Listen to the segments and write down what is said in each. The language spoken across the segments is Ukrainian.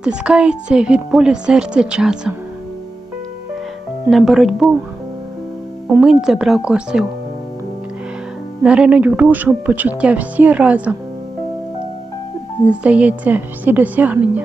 Стискається від болю серце часом. На боротьбу умить забракло сил. Наринуть в душу почуття всі разом. Здається, всі досягнення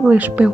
лиш пил.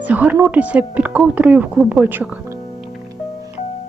Загорнутися під ковдрою в клубочок.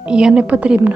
Я не потрібна.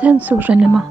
Сенсу вже нема.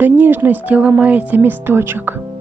До ніжності ламається місточок.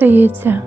Здається,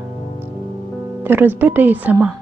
ти розбита і сама.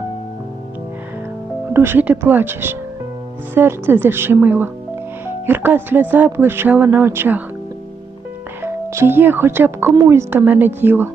В душі ти плачеш, серце защемило, гірка сльоза блищала на очах. Чи є хоча б комусь до мене діло,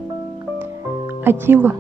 а тіло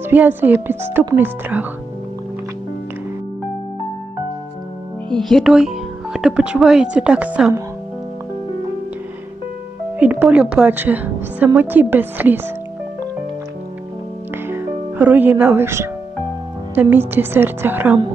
зв'язує підступний страх. Є той, хто почувається так само. Від болю плаче в самоті без сліз. Руїна лиш на місці серця храму.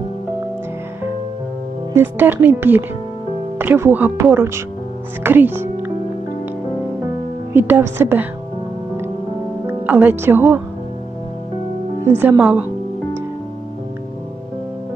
Нестерний біль, тривога поруч, скрізь. Віддав себе, але цього замало.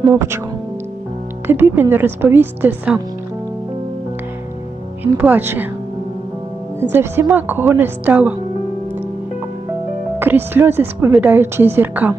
Мовчу, тобі він розповість те сам. Він плаче за всіма, кого не стало, крізь сльози сповідаючи зіркам.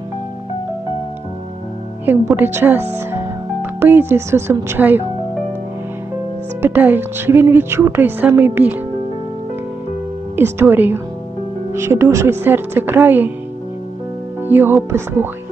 Як буде час, попий з Ісусом чаю, спитай, чи він відчув той самий біль, історію, що душу й серце крає, його послухай,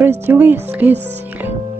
розділи сліз сіль.